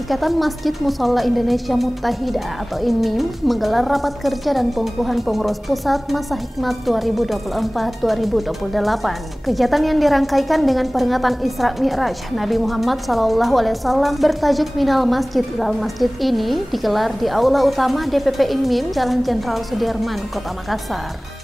Ikatan Masjid Musola Indonesia Muttahida atau IMIM menggelar rapat kerja dan pengukuhan pengurus pusat masa hikmat 2024-2028. Kegiatan yang dirangkaikan dengan peringatan Isra Mi'raj Nabi Muhammad SAW bertajuk Minal Masjid Ilal Masjid ini digelar di Aula Utama DPP IMIM Jalan Jenderal Sudirman, Kota Makassar.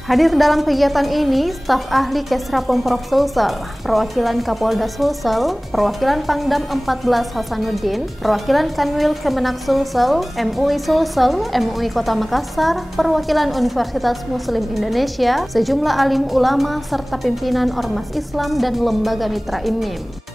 Hadir dalam kegiatan ini, staf ahli Kesra Pemprov Sulsel, perwakilan Kapolda Sulsel, perwakilan Pangdam 14 Hasanuddin, perwakilan Kanwil Kemenak Sulsel, MUI Sulsel, MUI Kota Makassar, perwakilan Universitas Muslim Indonesia, sejumlah alim ulama, serta pimpinan Ormas Islam dan lembaga mitra IMIM.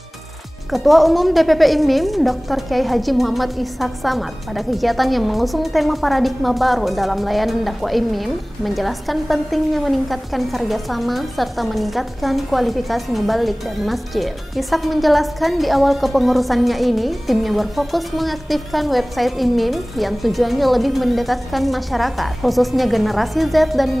Ketua Umum DPP IMIM, Dr. Kiai Haji Muhammad Ishak Samad, pada kegiatan yang mengusung tema paradigma baru dalam layanan dakwah IMIM, menjelaskan pentingnya meningkatkan kerjasama serta meningkatkan kualifikasi mubalik dan masjid. Ishak menjelaskan di awal kepengurusannya ini, timnya berfokus mengaktifkan website IMIM yang tujuannya lebih mendekatkan masyarakat, khususnya generasi Z dan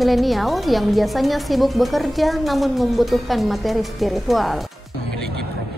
milenial yang biasanya sibuk bekerja namun membutuhkan materi spiritual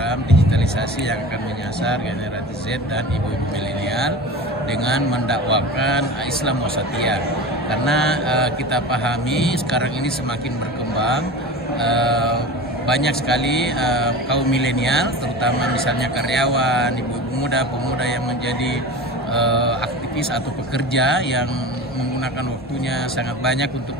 program digitalisasi yang akan menyasar generasi Z dan ibu-ibu milenial dengan mendakwakan Islam wasatiyah. Karena uh, kita pahami sekarang ini semakin berkembang uh, banyak sekali uh, kaum milenial terutama misalnya karyawan, ibu-ibu muda, pemuda yang menjadi uh, aktivis atau pekerja yang menggunakan waktunya sangat banyak untuk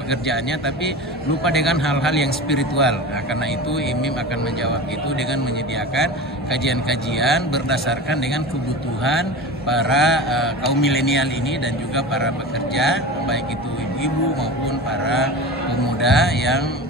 pekerjaannya tapi lupa dengan hal-hal yang spiritual. Nah, karena itu IMIM akan menjawab itu dengan menyediakan kajian-kajian berdasarkan dengan kebutuhan para uh, kaum milenial ini dan juga para pekerja baik itu ibu-ibu maupun para pemuda yang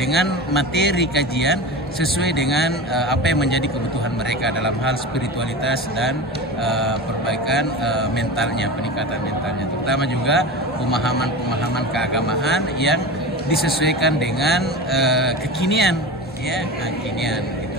dengan materi kajian sesuai dengan uh, apa yang menjadi kebutuhan mereka dalam hal spiritualitas dan uh, perbaikan uh, mentalnya, peningkatan mentalnya, terutama juga pemahaman-pemahaman keagamaan yang disesuaikan dengan uh, kekinian, ya, kekinian. Gitu.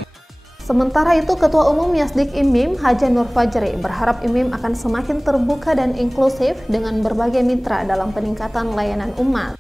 Sementara itu, Ketua Umum Yasdik IMIM Haja Nur Fajri berharap IMIM akan semakin terbuka dan inklusif dengan berbagai mitra dalam peningkatan layanan umat.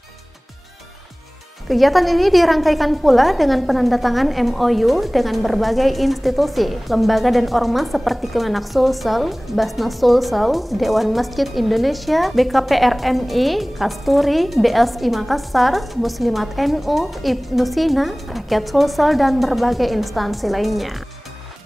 Kegiatan ini dirangkaikan pula dengan penandatangan MOU dengan berbagai institusi, lembaga dan ormas seperti Kemenak Sulsel, Basnas Sulsel, Dewan Masjid Indonesia, BKPRMI, Kasturi, BSI Makassar, Muslimat NU, Ibnu Sina, Rakyat Sulsel, dan berbagai instansi lainnya.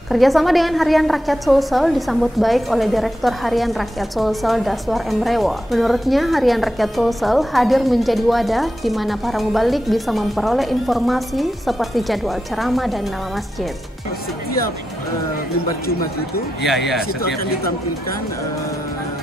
Kerjasama dengan Harian Rakyat Sulsel disambut baik oleh Direktur Harian Rakyat Sulsel Daswar Emrewo. Menurutnya, Harian Rakyat Sulsel hadir menjadi wadah di mana para mubalik bisa memperoleh informasi seperti jadwal ceramah dan nama masjid. Setiap uh, mimbar Jumat itu, ya, ya, situ akan ditampilkan uh,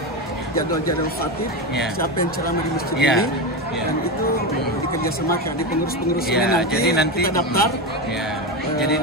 jadwal-jadwal khatib, ya. siapa yang ceramah di masjid ya. ini, ya. dan itu dikerjasamakan di pengurus-pengurus ya, ini nanti, jadi nanti kita daftar. Ya. Uh, jadi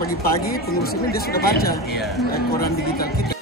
pagi-pagi pengurus ini dia sudah baca iya, iya. koran digital kita